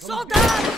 soldado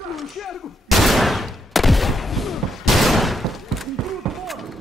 Não enxergo! Um morto!